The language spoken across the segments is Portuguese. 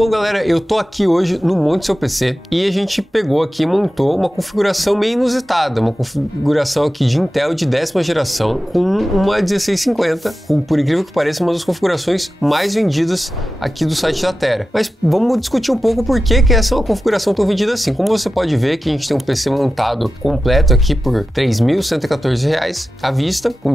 Bom, galera, eu tô aqui hoje no Monte Seu PC e a gente pegou aqui e montou uma configuração meio inusitada, uma configuração aqui de Intel de décima geração com uma 1650, com, por incrível que pareça, uma das configurações mais vendidas aqui do site da Terra. Mas vamos discutir um pouco por que, que essa é uma configuração tão vendida assim. Como você pode ver que a gente tem um PC montado completo aqui por R$ 3.114 à vista, com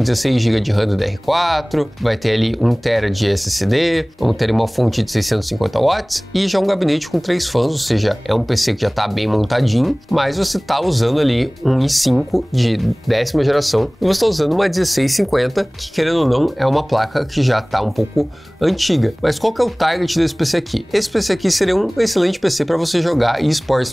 16 GB de RAM DR4, vai ter ali 1 TB de SSD, vamos ter uma fonte de 650 watts e já um gabinete com três fãs, ou seja, é um PC que já está bem montadinho, mas você está usando ali um i5 de décima geração e você está usando uma 1650, que querendo ou não é uma placa que já está um pouco antiga. Mas qual que é o target desse PC aqui? Esse PC aqui seria um excelente PC para você jogar esportes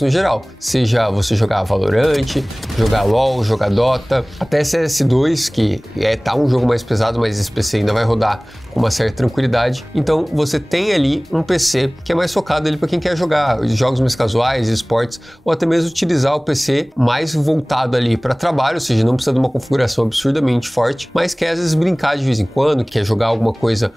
no geral, seja você jogar Valorant, jogar LoL, jogar Dota, até CS2, que é tá um jogo mais pesado, mas esse PC ainda vai rodar com uma certa tranquilidade. Então você tem ali um PC que é mais focado ali para quem quer jogar jogos mais casuais, esportes, ou até mesmo utilizar o PC mais voltado ali para trabalho, ou seja, não precisa de uma configuração absurdamente forte, mas quer às vezes brincar de vez em quando, quer jogar alguma coisa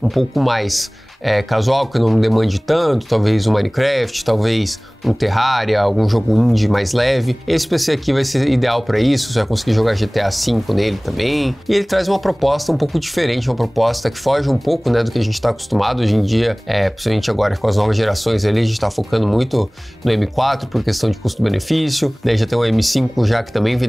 um pouco mais é, casual, que não demande tanto, talvez um Minecraft, talvez um Terraria, algum jogo indie mais leve. Esse PC aqui vai ser ideal para isso, você vai conseguir jogar GTA V nele também. E ele traz uma proposta um pouco diferente, uma proposta que foge um pouco né, do que a gente está acostumado hoje em dia, é, principalmente agora com as novas gerações ali, a gente está focando muito no M4 por questão de custo-benefício, daí já tem o M5 já que também vem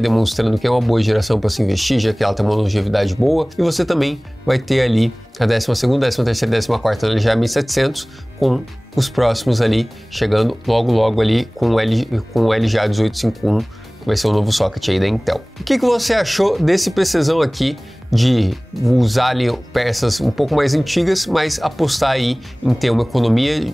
demonstrando que é uma boa geração para se investir, já que ela tem uma longevidade boa, e você também vai ter ali a 12 segunda, 13 terceira, 14 quarta já é 1700, com os próximos ali chegando logo logo ali com o, L, com o LGA 1851, que vai ser o novo socket aí da Intel. O que, que você achou desse PCzão aqui? De usar ali peças um pouco mais antigas, mas apostar aí em ter uma economia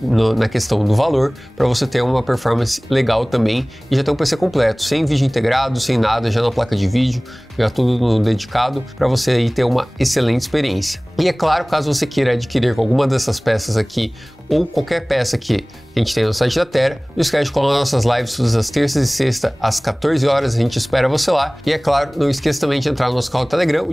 no, na questão do valor para você ter uma performance legal também e já ter um PC completo, sem vídeo integrado, sem nada, já na placa de vídeo, já tudo no dedicado para você aí ter uma excelente experiência. E é claro, caso você queira adquirir alguma dessas peças aqui ou qualquer peça que a gente tem no site da Terra, não esquece de colar nossas lives todas as terças e sexta às 14 horas, a gente espera você lá. E é claro, não esqueça também de entrar no nosso canal do Telegram, o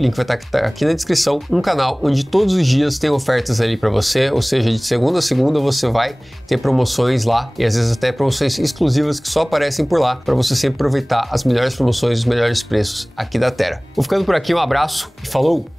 link vai estar aqui na descrição, um canal onde todos os dias tem ofertas ali para você, ou seja, de segunda a segunda você vai ter promoções lá e às vezes até promoções exclusivas que só aparecem por lá para você sempre aproveitar as melhores promoções, os melhores preços aqui da Terra. Vou ficando por aqui, um abraço e falou!